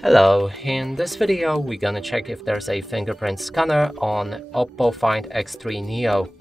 Hello, in this video we're gonna check if there's a fingerprint scanner on Oppo Find X3 Neo.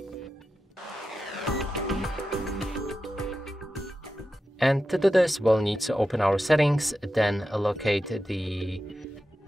And to do this we'll need to open our settings, then locate the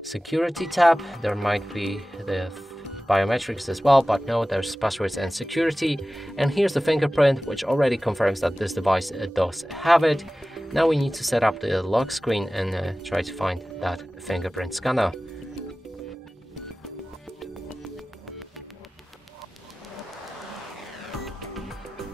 security tab. There might be the biometrics as well, but no, there's passwords and security. And here's the fingerprint, which already confirms that this device does have it. Now we need to set up the lock screen and uh, try to find that fingerprint scanner.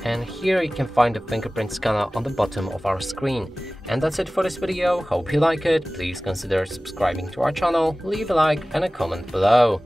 And here you can find the fingerprint scanner on the bottom of our screen. And that's it for this video, hope you like it, please consider subscribing to our channel, leave a like and a comment below.